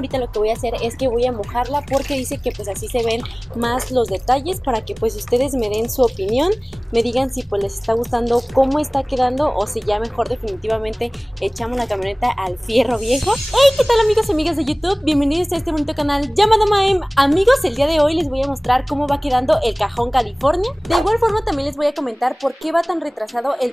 Ahorita lo que voy a hacer es que voy a mojarla porque dice que pues así se ven más los detalles para que pues ustedes me den su opinión, me digan si pues les está gustando cómo está quedando o si ya mejor definitivamente echamos la camioneta al fierro viejo. Hey, ¿qué tal amigos y amigas de YouTube? Bienvenidos a este bonito canal llamado Maem. Amigos, el día de hoy les voy a mostrar cómo va quedando el cajón California. De igual forma también les voy a comentar por qué va tan retrasado el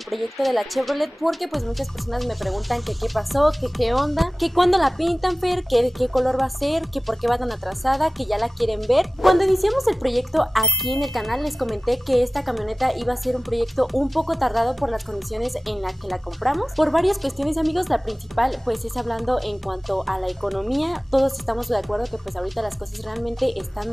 proyecto de la Chevrolet porque pues muchas personas me preguntan que qué pasó, que qué onda, que cuándo la pintan Fer, que qué color va a ser, que por qué va tan atrasada, que ya la quieren ver. Cuando iniciamos el proyecto aquí en el canal les comenté que esta camioneta iba a ser un proyecto un poco tardado por las condiciones en las que la compramos. Por varias cuestiones amigos, la principal pues es hablando en cuanto a la economía. Todos estamos de acuerdo que pues ahorita las cosas realmente están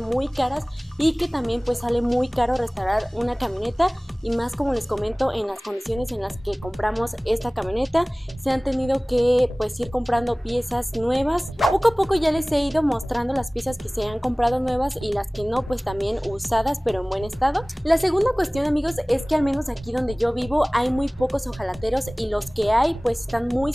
muy caras y que también pues sale muy caro restaurar una camioneta y más como les comento en las condiciones en las que compramos esta camioneta se han tenido que pues ir comprando piezas nuevas. Poco a poco ya les he ido mostrando las piezas que se han comprado nuevas y las que no pues también usadas pero en buen estado. La segunda cuestión amigos es que al menos aquí donde yo vivo hay muy pocos ojalateros y los que hay pues están muy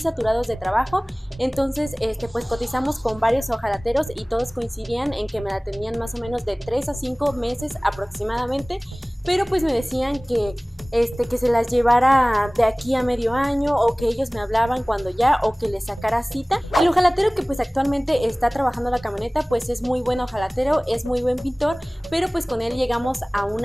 saturados de trabajo. Entonces este pues cotizamos con varios ojalateros y todos coincidían en que me la tenían más o menos de 3 a 5 meses aproximadamente pero pues me decían que este, que se las llevara de aquí a medio año o que ellos me hablaban cuando ya o que les sacara cita. El ojalatero que pues actualmente está trabajando la camioneta pues es muy buen ojalatero, es muy buen pintor, pero pues con él llegamos a un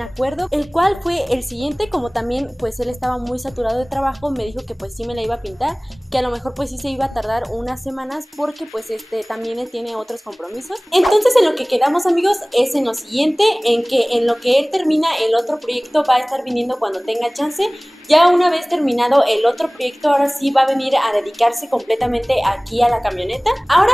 acuerdo, el cual fue el siguiente, como también pues él estaba muy saturado de trabajo, me dijo que pues sí me la iba a pintar, que a lo mejor pues sí se iba a tardar unas semanas porque pues este también él tiene otros compromisos. Entonces en lo que quedamos amigos es en lo siguiente, en que en lo que él termina el otro proyecto va a estar viniendo cuando tenga chance. Ya una vez terminado el otro proyecto, ahora sí va a venir a dedicarse completamente aquí a la camioneta. Ahora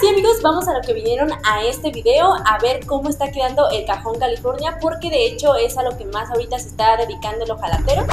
sí amigos, vamos a lo que vinieron a este video, a ver cómo está quedando el cajón California, porque de hecho es a lo que más ahorita se está dedicando el ojalatero.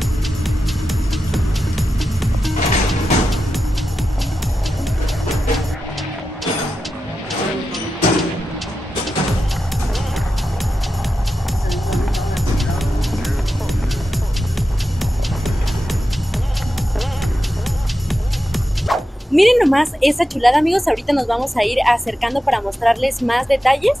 Miren nomás esa chulada amigos, ahorita nos vamos a ir acercando para mostrarles más detalles.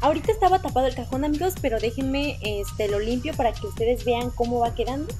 Ahorita estaba tapado el cajón amigos, pero déjenme este, lo limpio para que ustedes vean cómo va quedando.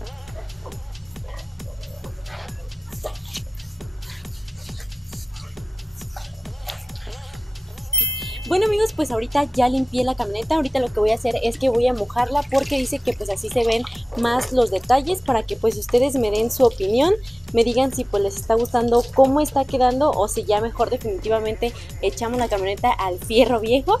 Bueno amigos, pues ahorita ya limpié la camioneta, ahorita lo que voy a hacer es que voy a mojarla porque dice que pues así se ven más los detalles para que pues ustedes me den su opinión, me digan si pues les está gustando cómo está quedando o si ya mejor definitivamente echamos la camioneta al fierro viejo.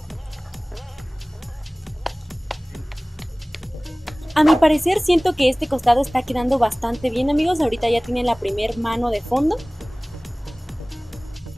A mi parecer siento que este costado está quedando bastante bien amigos, ahorita ya tiene la primer mano de fondo.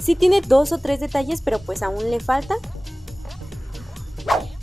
Sí tiene dos o tres detalles, pero pues aún le falta.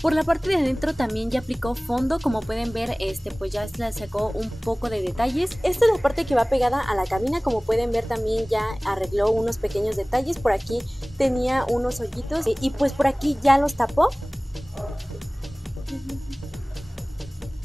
Por la parte de adentro también ya aplicó fondo, como pueden ver, este pues ya le sacó un poco de detalles. Esta es la parte que va pegada a la cabina, como pueden ver también ya arregló unos pequeños detalles. Por aquí tenía unos hoyitos y pues por aquí ya los tapó.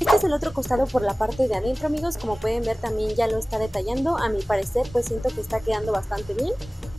Este es el otro costado por la parte de adentro amigos, como pueden ver también ya lo está detallando. A mi parecer pues siento que está quedando bastante bien.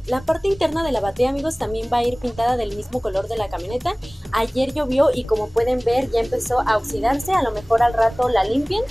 La parte interna de la batería, amigos, también va a ir pintada del mismo color de la camioneta. Ayer llovió y como pueden ver ya empezó a oxidarse, a lo mejor al rato la limpien.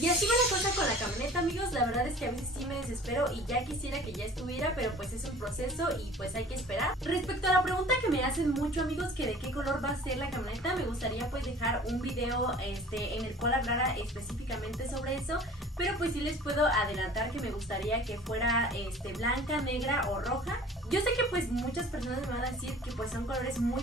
Y así va la cosa con la camioneta, amigos. La verdad es que a veces sí me desespero y ya quisiera que ya estuviera, pero pues es un proceso y pues hay que esperar. Respecto a la pregunta que me hacen mucho, amigos, que de qué color va a ser la camioneta, me gustaría pues dejar un video este, en el cual hablara específicamente sobre eso. Pero pues sí les puedo adelantar que me gustaría que fuera este, blanca, negra o roja. Yo sé que pues muchas personas me van a decir que pues son colores muy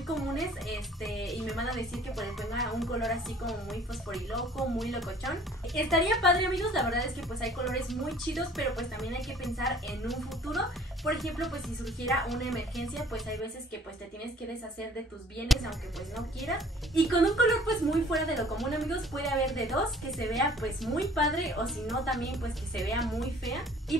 comunes este, y me van a decir que pues tenga un color así como muy fosforiloco, muy locochón. Estaría padre amigos, la verdad es que pues hay colores muy chidos, pero pues también hay que pensar en un futuro. Por ejemplo, pues si surgiera una emergencia, pues hay veces que pues te tienes que deshacer de tus bienes aunque pues no quieras. Y con un color pues muy fuera de lo común amigos, puede haber de dos que se vea pues muy padre o si no también pues que se vea muy fea. Y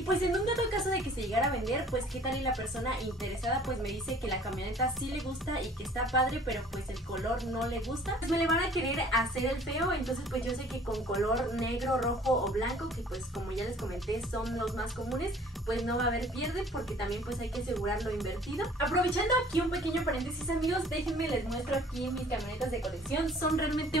pues en un dado caso de que se llegara a vender, pues qué tal y la persona interesada pues me dice que la camioneta sí le gusta y que está padre, pero pues el color no le gusta. Pues me le van a querer hacer el feo, entonces pues yo sé que con color negro, rojo o blanco, que pues como ya les comenté son los más comunes, pues no va a haber pierde porque también pues hay que asegurar lo invertido. Aprovechando aquí un pequeño paréntesis amigos, déjenme les muestro aquí mis camionetas de colección, son realmente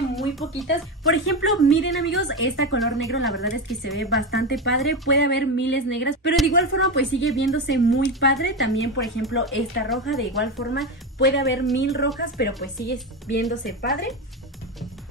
muy poquitas. Por ejemplo, miren amigos, esta color negro la verdad es que se ve bastante padre, puede haber miles negras, pero de igual forma pues sigue viéndose muy padre. También por ejemplo esta roja de igual forma puede haber mil rojas, pero pues sigue viéndose padre.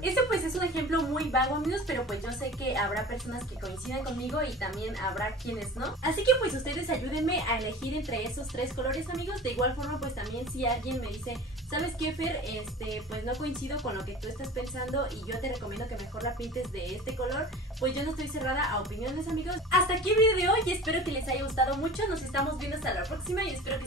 Este pues es un ejemplo muy vago amigos, pero pues yo sé que habrá personas que coincidan conmigo y también habrá quienes no. Así que pues ustedes ayúdenme a elegir entre esos tres colores amigos. De igual forma pues también si alguien me dice, ¿sabes qué Fer? Este pues no coincido con lo que tú estás pensando y yo te recomiendo que mejor la pintes de este color, pues yo no estoy cerrada a opiniones amigos. Hasta aquí el video de hoy espero que les haya gustado mucho. Nos estamos viendo hasta la próxima y espero que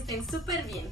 estén súper bien.